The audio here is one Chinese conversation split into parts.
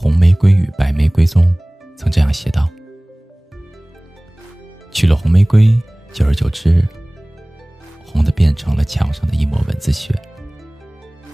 红玫瑰与白玫瑰》中，曾这样写道：“娶了红玫瑰，久而久之，红的变成了墙上的一抹蚊子血，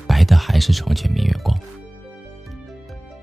白的还是床前明月光。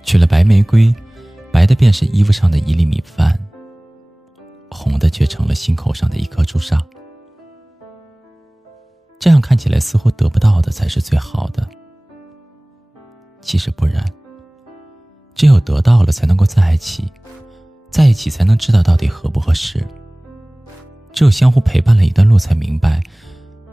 娶了白玫瑰，白的便是衣服上的一粒米饭，红的却成了心口上的一颗朱砂。这样看起来，似乎得不到的才是最好的。其实不然。”只有得到了，才能够在一起，在一起才能知道到底合不合适。只有相互陪伴了一段路，才明白，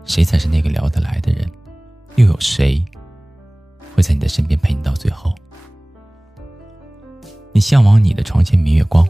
谁才是那个聊得来的人，又有谁会在你的身边陪你到最后。你向往你的床前明月光，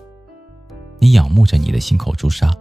你仰慕着你的心口朱砂，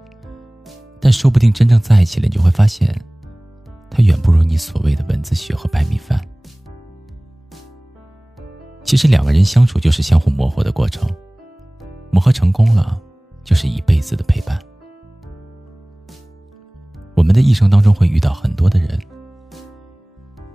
但说不定真正在一起了，你就会发现，他远不如你所谓的蚊子血和白米饭。其实两个人相处就是相互磨合的过程，磨合成功了，就是一辈子的陪伴。我们的一生当中会遇到很多的人，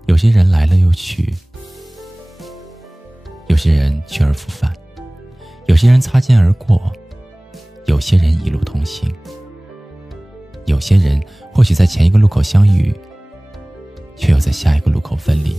有些人来了又去，有些人去而复返，有些人擦肩而过，有些人一路同行，有些人或许在前一个路口相遇，却又在下一个路口分离。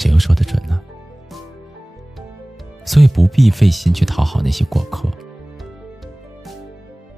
谁又说得准呢？所以不必费心去讨好那些过客。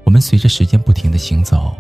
我们随着时间不停的行走，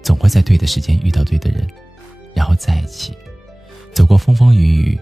总会在对的时间遇到对的人，然后在一起，走过风风雨雨，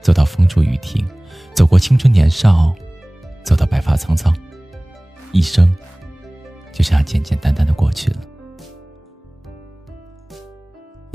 走到风住雨停，走过青春年少，走到白发苍苍，一生就这样简简单单的过去了。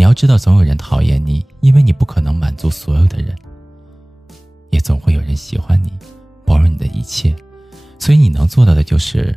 你要知道，总有人讨厌你，因为你不可能满足所有的人；也总会有人喜欢你，包容你的一切。所以你能做到的就是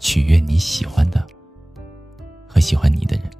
取悦你喜欢的和喜欢你的人。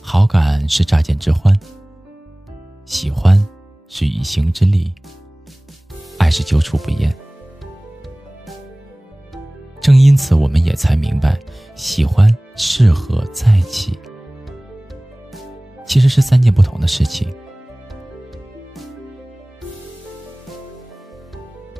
好感是乍见之欢，喜欢是以行之力，爱是久处不厌。正因此，我们也才明白，喜欢、适合在一起，其实是三件不同的事情。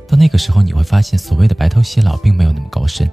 到那个时候，你会发现，所谓的白头偕老，并没有那么高深，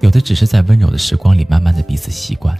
有的只是在温柔的时光里，慢慢的彼此习惯，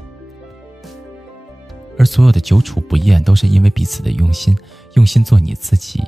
而所有的久处不厌，都是因为彼此的用心，用心做你自己，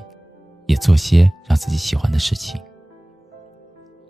也做些让自己喜欢的事情。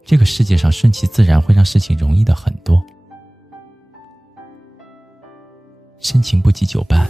这个世界上顺其自然会让事情容易的很多，深情不及久伴，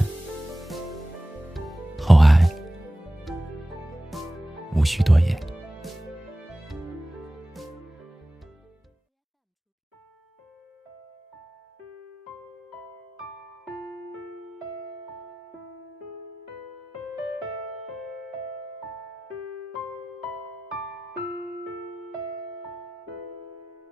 厚爱无需多言。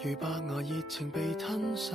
如白牙热情被吞噬，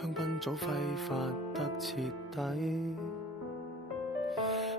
香槟早挥发得彻底。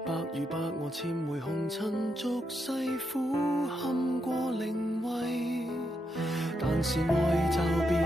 白如白鹅潜回红尘俗世，苦堪过灵位。但是爱就变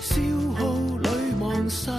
消耗里望世，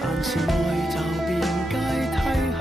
但是爱就变阶梯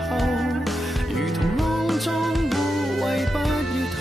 后，如同肮脏污秽不要提，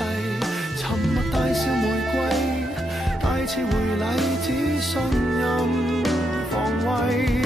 沉默带笑玫瑰，带刺回礼只信任防卫。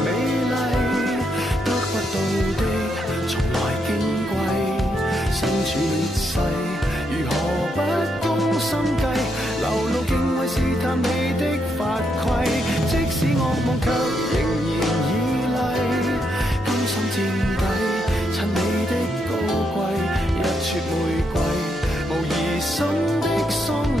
无疑心的丧礼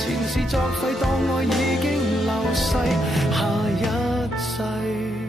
前事作废当爱已经流逝下一世。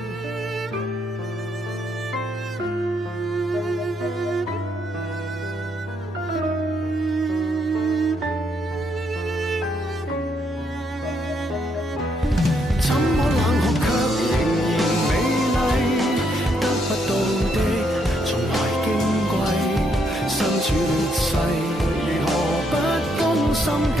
心计？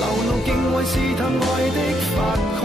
流露敬畏试探爱的法规，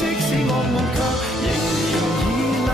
即使恶梦却仍然绮丽，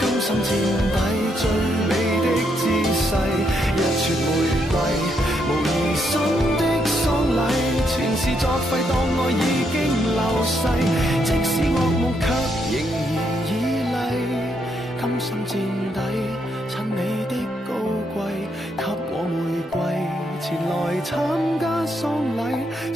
甘心垫底最美的姿势，一撮玫瑰，无疑心的丧礼，前事作废，当爱已经流逝，即使恶梦却仍然绮丽，甘心垫底，衬你的高贵，给我玫瑰，前来参加，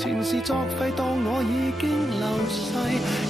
前事作废当我已经流逝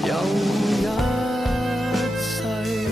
又一世。